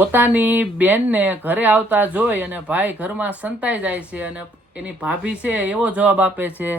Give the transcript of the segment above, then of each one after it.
પોતાની બેનને ઘરે આવતા જોઈ અને ભાઈ ઘરમાં સંતાઈ જાય છે અને એની ભાભી છે એવો જવાબ આપે છે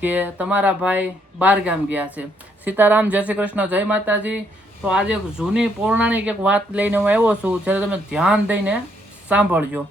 કે તમારા ભાઈ બાર ગામ ગયા છે. સીતારામ, જય શ્રી કૃષ્ણ, જય માતાજી. તો આજે એક જૂની પૌરાણિક એક વાત લઈને હું આવ્યો છું જ્યારે તમે ધ્યાન દઈને સાંભળજો.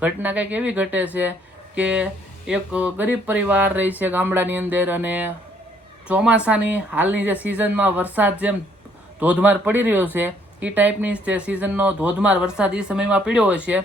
ઘટના કંઈક એવી ઘટે છે કે એક ગરીબ પરિવાર રહી છે ગામડાની અંદર અને ચોમાસાની હાલની જે સિઝનમાં વરસાદ જેમ ધોધમાર પડી રહ્યો છે એ ટાઈપની જે સિઝનનો ધોધમાર વરસાદ એ સમયમાં પીડ્યો હોય છે,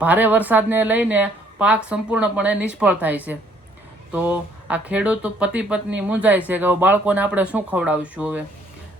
ભારે વરસાદને લઈને પાક સંપૂર્ણપણે નિષ્ફળ થાય છે. તો આ ખેડૂત પતિ પત્ની મૂંઝાય છે કે બાળકોને આપણે શું ખવડાવીશું હવે?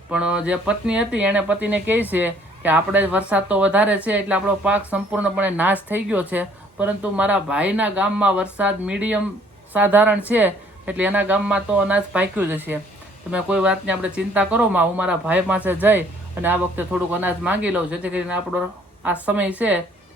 પણ જે પત્ની હતી એણે પતિને કહે છે કે આપણે વરસાદ તો વધારે છે એટલે આપણો પાક સંપૂર્ણપણે નાશ થઈ ગયો છે, પરંતુ મારા ભાઈના ગામમાં વરસાદ મીડિયમ સાધારણ છે એટલે એના ગામમાં તો અનાજ પાક્યું જ છે તમે કોઈ વાતની આપણે ચિંતા કરો હું મારા ભાઈ પાસે જઈ અને આ વખતે થોડુંક અનાજ માંગી લઉં, જેથી કરીને આપણો આ સમય છે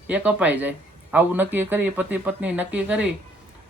એ કપાઈ જાય. આવું નક્કી કરી, પતિ પત્ની નક્કી કરી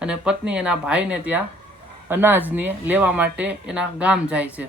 અને પત્ની એના ભાઈને ત્યાં અનાજને લેવા માટે એના ગામ જાય છે.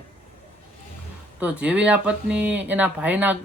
તો જેવી આ પત્ની એના ભાઈના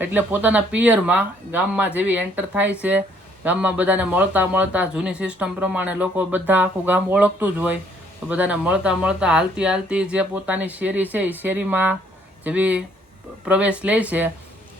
એટલે પોતાના પિયરમાં ગામમાં જેવી એન્ટર થાય છે, ગામમાં બધાને મળતા મળતા જૂની સિસ્ટમ પ્રમાણે લોકો બધા આખું ગામ ઓળખતું જ હોય. તો બધાને મળતા મળતા હાલતી હાલતી જે પોતાની શેરી છે, એ શેરીમાં જેવી પ્રવેશ લે છે,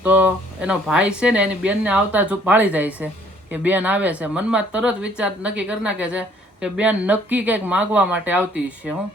તો એનો ભાઈ છે ને એની બેનને આવતા જો પાળી જાય છે કે બેન આવે છે. મનમાં તરત વિચાર નક્કી કરી નાખે છે કે બેન નક્કી કંઈક માગવા માટે આવતી છે હું.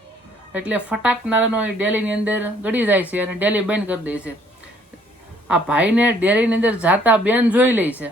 એટલે ફટાકનારાનો એ ડેલીની અંદર ગળી જાય છે અને ડેલી બંધ કરી દે છે. આ ભાઈને ડેરીની અંદર જાતા બેન જોઈ લે છે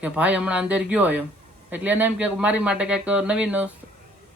કે ભાઈ હમણાં અંદર ગયો એમ. એટલે એને એમ કે મારી માટે કંઈક નવીન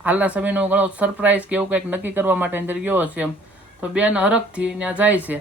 હાલના સમયનો ઘણો સરપ્રાઈઝ કે એવું કંઈક નક્કી કરવા માટે અંદર ગયો હશે એમ. તો બેન હરખથી ત્યાં જાય છે.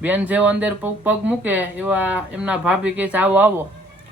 બેન જેવો અંદર પગ મૂકે એવા એમના ભાભી કહે છે, આવો આવો.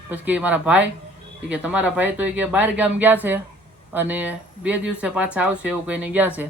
પછી કે મારા ભાઈ. કે, તમારા ભાઈ તો એ કે બહાર ગામ ગયા છે અને બે દિવસે પાછા આવશે એવું કહીને ગયા છે.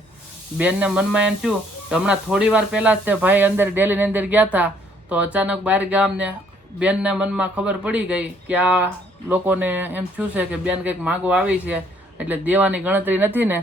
બેનને મનમાં એમ થયું કે હમણાં થોડી વાર પહેલાં જ તે ભાઈ અંદર ડેલીની અંદર ગયા હતા તો અચાનક બહાર ગામને બેનને મનમાં ખબર પડી ગઈ કે આ લોકોને એમ થયું છે કે બેન કંઈક માગવા આવી છે, એટલે દેવાની ગણતરી નથી ને,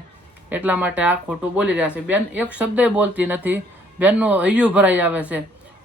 એટલા માટે આ ખોટું બોલી રહ્યા છે. બેન એક શબ્દ બોલતી નથી. બેનનું હૈયું ભરાઈ આવે છે.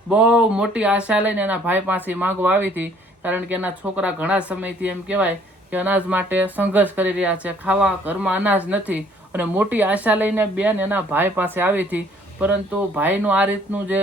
બહુ મોટી આશા લઈને એના ભાઈ પાસે માંગવા આવી હતી, કારણ કે એના છોકરા ઘણા સમયથી એમ કહેવાય કે અનાજ માટે સંઘર્ષ કરી રહ્યા છે, ખાવા ઘરમાં અનાજ નથી અને મોટી આશા લઈને બેન એના ભાઈ પાસે આવી હતી. પરંતુ ભાઈનું આ રીતનું જે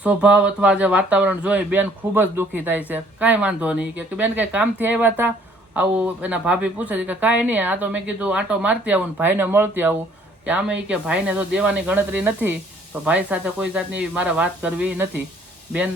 સ્વભાવ અથવા જે વાતાવરણ જોઈ બેન ખૂબ જ દુઃખી થાય છે. કાંઈ વાંધો નહીં કે બેન કંઈ કામથી આવ્યા હતા? આવું એના ભાભી પૂછે છે કે કાંઈ નહીં, આ તો મેં કીધું આંટો મારતી આવું ભાઈને મળતી આવું. કે આમે કે ભાઈને તો દેવાની ગણતરી નથી. તો ભાઈ સાથે કોઈ જાતની મારે વાત કરવી નથી. બેન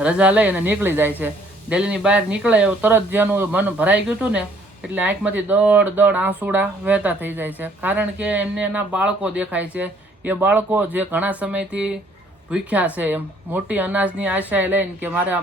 રજા લઈ અને નીકળી જાય છે. ડેલીની બહાર નીકળે એવું તરત જેનું મન ભરાઈ ગયું હતું ને, એટલે આંખમાંથી દોડ દોડ આંસુડા વહેતા થઈ જાય છે. કારણ કે એમને એના બાળકો દેખાય છે. એ બાળકો જે ઘણા સમયથી ભૂખ્યા છે એમ. મોટી અનાજની આશાએ લઈને કે મારા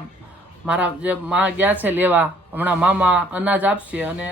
મારા જે મા ગયા છે લેવા, હમણાં મામા અનાજ આપશે અને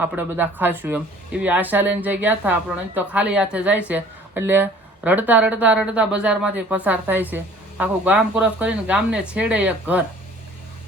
આપણે બધા ખાશું એમ. એવી આશા લઈને જે ગયા હતા આપણે તો ખાલી હાથે જાય છે. એટલે રડતા રડતા રડતા બજારમાંથી પસાર થાય છે. આખું ગામ ક્રોસ કરીને ગામને છેડે એક ઘર.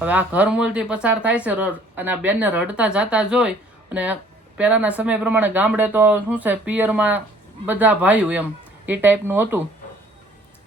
હવે આ ઘર મૂલથી પસાર થાય છે અને આ બેનને રડતા જતા જોઈ, અને પહેલાંના સમય પ્રમાણે ગામડે તો શું છે, પિયરમાં બધા ભાઈઓ એમ, એ ટાઈપનું હતું.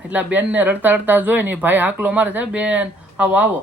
એટલે બેનને રડતા રડતા જોઈને ને ભાઈ હાકલો મારે છે બેન, આવો આવો.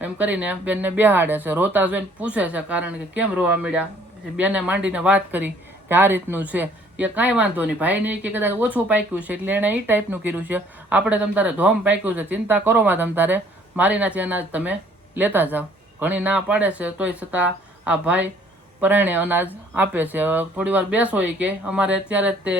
એમ કરીને બેનને બેહાડે છે. રોતા જોઈને પૂછે છે, કારણ કે કેમ રોવા મળ્યા બેને માંડીને વાત કરી કે આ રીતનું છે. એ કાંઈ વાંધો નહીં. ભાઈને નહીં કે કદાચ ઓછું પાક્યું છે એટલે એણે એ ટાઈપનું કર્યું છે. આપણે તમ તારે ધોમ પાક્યું છે. ચિંતા કરો માં તમ તારે. મારી નાથી અનાજ તમે લેતા જાઓ. ઘણી ના પાડે છે તોય છતાં આ ભાઈ પરાયણે અનાજ આપે છે. થોડી વાર બેસો એ કે અમારે અત્યારે તે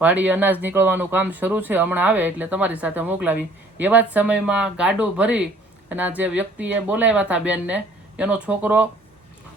વાડીએ અનાજ નીકળવાનું કામ શરૂ છે. હમણાં આવે એટલે તમારી સાથે મોકલાવી. એવા જ સમયમાં ગાડું ભરી અને આ જે વ્યક્તિએ બોલાવ્યા હતા બેનને, એનો છોકરો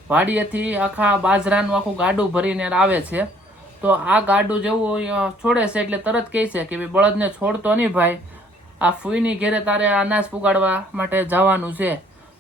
વાડીએથી આખા બાજરાનું આખું ગાડું ભરીને આવે છે. તો આ ગાડું જેવું છોડે છે એટલે તરત કહે છે કે ભાઈ બળદને છોડતો નહીં ભાઈ. આ ફૂઈની ઘેરે તારે અનાજ પુગાડવા માટે જવાનું છે.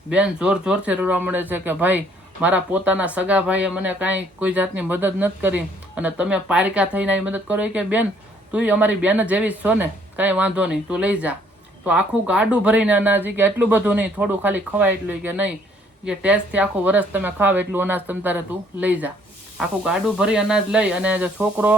બેન જોર જોરથી રડવા મળે છે કે ભાઈ, મારા પોતાના સગા ભાઈએ મને કાંઈ કોઈ જાતની મદદ નથી કરી અને તમે પારકા થઈને આવી મદદ કરો. કે બેન તું અમારી બેન જેવી છો ને? કાંઈ વાંધો નહીં, તું લઈ જા. તો આખું ગાડું ભરીને અનાજ કે એટલું બધું નહીં, થોડું ખાલી ખવાય એટલું કે નહીં. જે ટેસ્ટથી આખું વરસ તમે ખાવ એટલું અનાજ તમ તારે તું લઈ જા. આખું ગાડું ભરી અનાજ લઈ અને જે છોકરો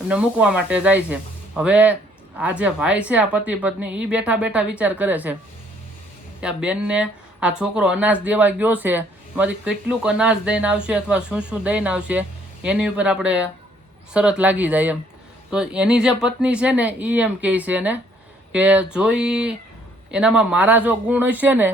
એમને મૂકવા માટે જાય છે. હવે આ જે ભાઈ છે, આ પતિ પત્ની એ બેઠા બેઠા વિચાર કરે છે કે આ બેનને આ છોકરો અનાજ દેવા ગયો છે, એમાંથી કેટલુંક અનાજ દઈને આવશે અથવા શું શું દઈને આવશે, એની ઉપર આપણે શરત લાગી જાય એમ. તો એની જે પત્ની છે ને એ એમ કહે છે એને કે જો એ એનામાં મારા જો ગુણ હશે ને,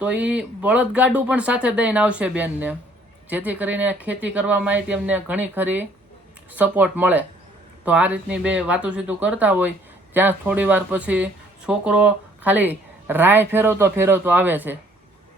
તો એ બળદગાડું પણ સાથે દઈને આવશે બેનને. જેથી કરીને ખેતી કરવામાં તેમને ઘણી ખરી સપોર્ટ મળે. તો આ રીતની બે વાતું સીતું કરતા હોય, ત્યાં થોડી વાર પછી છોકરો ખાલી રાય ફેરવતો ફેરવતો આવે છે.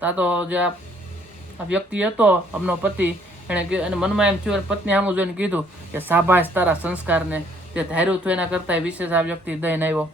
તા તો જે આ વ્યક્તિ હતો, અમનો પતિ એણે એને મનમાં એમ થયું પત્ની આમ જોઈને કીધું કે સાભાશ તારા સંસ્કારને તે ધાર્યું હતું એના કરતાં વિશેષ આ વ્યક્તિ દઈને આવ્યો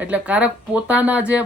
એટલે કારક પોતાના જે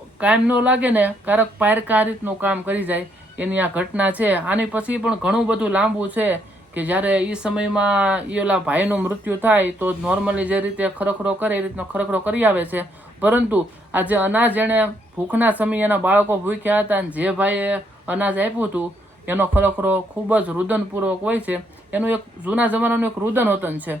કામ ન લાગે ને, કારક પારકા રીતનું કામ કરી જાય એની આ ઘટના છે. આની પછી પણ ઘણું બધું લાંબુ છે કે જ્યારે એ સમયમાં એ ઓલા ભાઈનું મૃત્યુ થાય તો નોર્મલી જે રીતે ખરખરો કરે એ રીતનો ખરખરો કરી આવે છે. પરંતુ આ જે અનાજ એણે ભૂખના સમયે એના બાળકો ભૂખ્યા હતા અને જે ભાઈએ અનાજ આપ્યું હતું, એનો ખરખરો ખૂબ જ રુદનપૂર્વક હોય છે. એનું એક જૂના જમાનાનું એક રુદનવતન છે.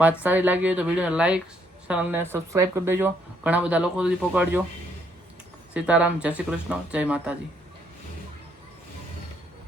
વાત સારી લાગી હોય તો વિડીયોને લાઇક ચેનલને સબસ્ક્રાઈબ કરી દેજો. ઘણા બધા લોકો સુધી પહોંચાડજો. સીતારામ, જય શ્રી કૃષ્ણ, જય માતાજી.